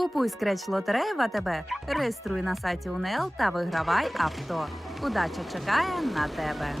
Купуй скреч лотереї в АТБ, реєструй на сайті УНЛ та вигравай авто. Удача чекає на тебе.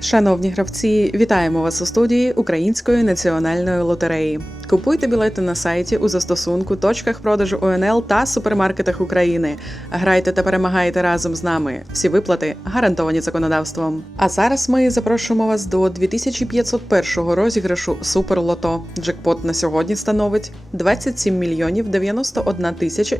Шановні гравці, вітаємо вас у студії Української національної лотереї. Купуйте білети на сайті у застосунку, точках продажу УНЛ та супермаркетах України. Грайте та перемагайте разом з нами. Всі виплати гарантовані законодавством. А зараз ми запрошуємо вас до 2501 розіграшу Суперлото. Джекпот на сьогодні становить 27 мільйонів 91 тисяча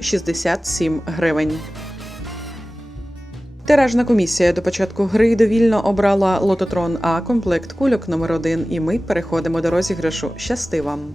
67 гривень. Тиражна комісія до початку гри довільно обрала лототрон А комплект кульок номер 1 і ми переходимо до розіграшу. Щасти вам!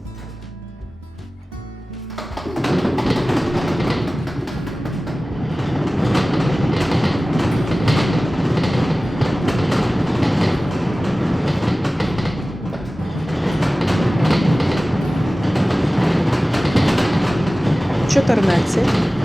Чотирнадцять.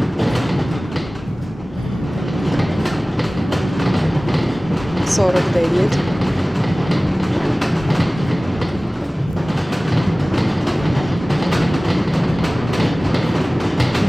Сорок дев'ять.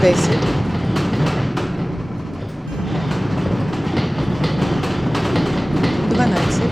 Десять. Дванадцять.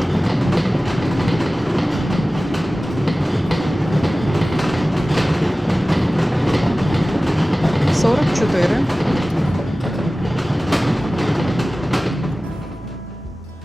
Сорок чотири.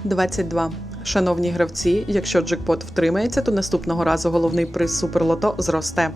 22. Шановні гравці, якщо джекпот втримається, то наступного разу головний приз Суперлото зросте.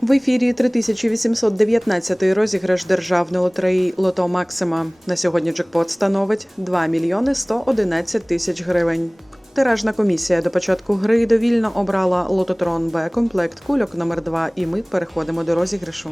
В ефірі 3819 розіграш державної лотереї Лото Максима. На сьогодні джекпот становить 2 мільйони 111 тисяч гривень. Тиражна комісія до початку гри довільно обрала лототрон Б комплект кульок номер 2 і ми переходимо до розіграшу.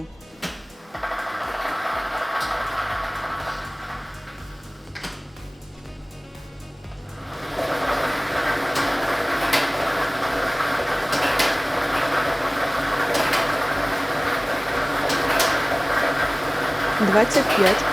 Двадцять п'ять,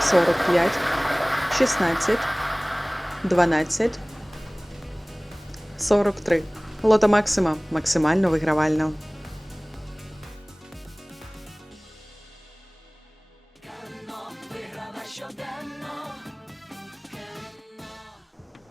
сорок п'ять, шістнадцять, дванадцять. 43. Лота Максима максимально вигравальна.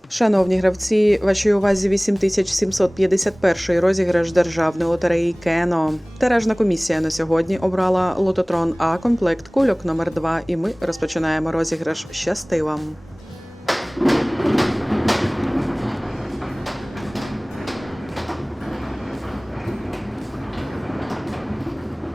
Шановні гравці, вашій увазі 8751 розіграш державної лотереї Кено. Тиражна комісія на сьогодні обрала лототрон А комплект кульок номер 2 і ми розпочинаємо розіграш. Щасти вам!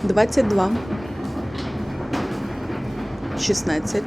22, 16,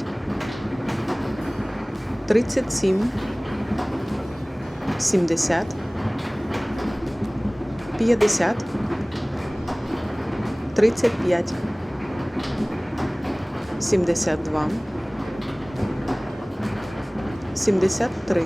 37, 70, 50, 35, 72, 73,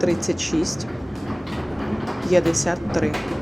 36, 53.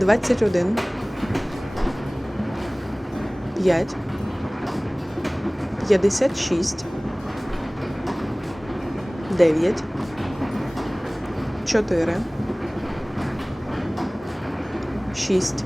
21 5 56 9 4 6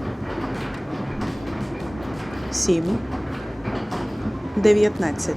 7 19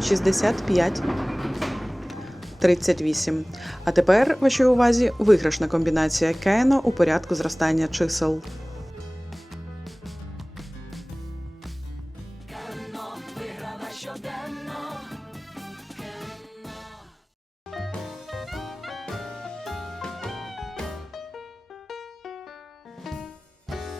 65 38. А тепер вашій увазі виграшна комбінація Кено у порядку зростання чисел.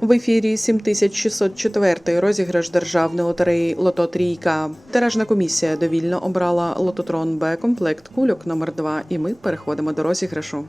В ефірі 7604 розіграш державної лотереї Лото Трійка. Тиражна комісія довільно обрала лототрон Б комплект кульок номер 2 і ми переходимо до розіграшу.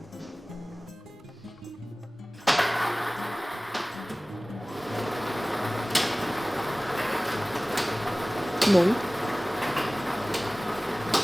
Нуль.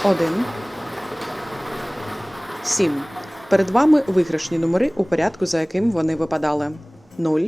Один. Сім. Перед вами виграшні номери у порядку, за яким вони випадали: 0,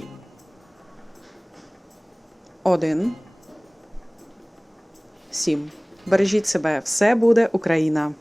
1, 7. Бережіть себе, все буде Україна!